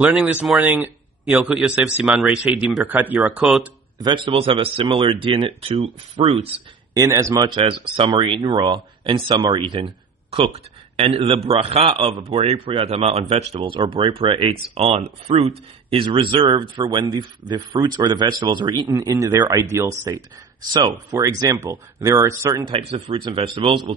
Learning this morning, Yalkut Yosef Siman Reish Dim Berkat Yirakot, vegetables have a similar din to fruits in as much as some are eaten raw and some are eaten cooked. And the bracha of Borei Priyadama on vegetables or Borei Priyates on fruit is reserved for when the, the fruits or the vegetables are eaten in their ideal state. So, for example, there are certain types of fruits and vegetables, we'll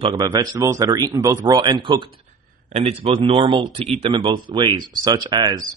talk about vegetables, that are eaten both raw and cooked. And it's both normal to eat them in both ways, such as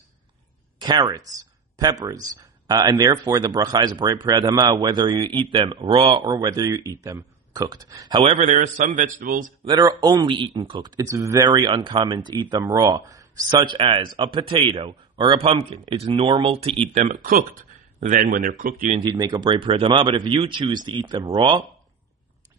carrots, peppers, uh, and therefore the bracha is brei priadama whether you eat them raw or whether you eat them cooked. However, there are some vegetables that are only eaten cooked. It's very uncommon to eat them raw, such as a potato or a pumpkin. It's normal to eat them cooked. Then when they're cooked, you indeed make a brei priadama, but if you choose to eat them raw,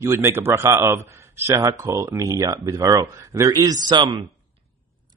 you would make a bracha of shehakol mihiya bidvaro. There is some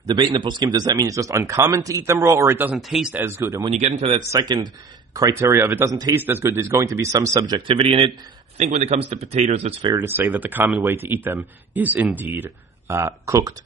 debate in the poskim, does that mean it's just uncommon to eat them raw or it doesn't taste as good? And when you get into that second criteria of it doesn't taste as good, there's going to be some subjectivity in it. I think when it comes to potatoes, it's fair to say that the common way to eat them is indeed uh, cooked.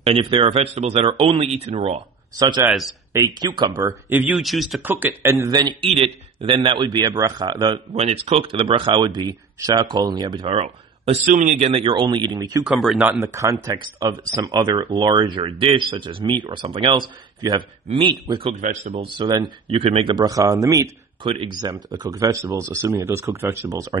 And if there are vegetables that are only eaten raw, such as a cucumber, if you choose to cook it and then eat it, then that would be a bracha. The, when it's cooked, the bracha would be shakol niyabitaro assuming again that you're only eating the cucumber, and not in the context of some other larger dish, such as meat or something else. If you have meat with cooked vegetables, so then you could make the bracha on the meat, could exempt the cooked vegetables, assuming that those cooked vegetables are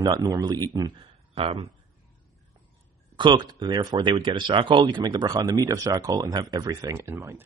not normally eaten um, cooked. Therefore, they would get a shakol. You can make the bracha on the meat of shakol and have everything in mind.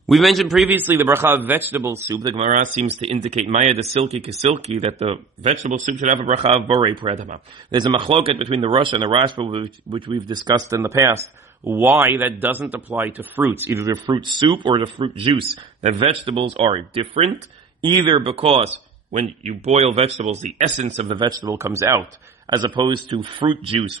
We mentioned previously the bracha of vegetable soup. The Gemara seems to indicate maya de silky kisilki that the vegetable soup should have a bracha of borei pradama. There's a machloket between the Rosh and the Rashba, which, we've discussed in the past. Why that doesn't apply to fruits, either the fruit soup or the fruit juice. That vegetables are different, either because when you boil vegetables, the essence of the vegetable comes out, as opposed to fruit juice,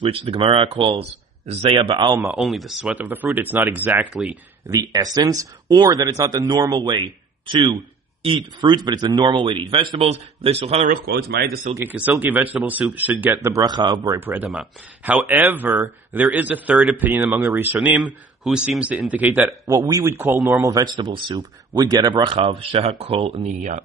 which the Gemara calls zeya ba'alma, only the sweat of the fruit. It's not exactly the essence, or that it's not the normal way to eat fruits, but it's a normal way to eat vegetables. The Shulchan Aruch quotes, "Ma'id silky silky vegetable soup should get the bracha of borei predama." However, there is a third opinion among the Rishonim who seems to indicate that what we would call normal vegetable soup would get a bracha of shehakol niya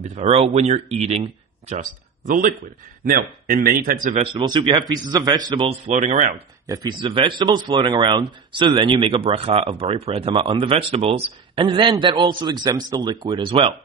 bidvaro when you're eating just the liquid. Now, in many types of vegetable soup, you have pieces of vegetables floating around. You have pieces of vegetables floating around, so then you make a bracha of bari pradama on the vegetables, and then that also exempts the liquid as well.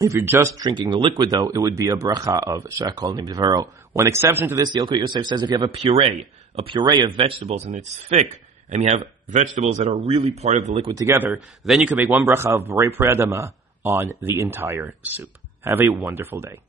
If you're just drinking the liquid though, it would be a bracha of shakol nimdvaro. One exception to this, the Yalkut Yosef says if you have a puree, a puree of vegetables and it's thick, and you have vegetables that are really part of the liquid together, then you can make one bracha of bari pradama on the entire soup. Have a wonderful day.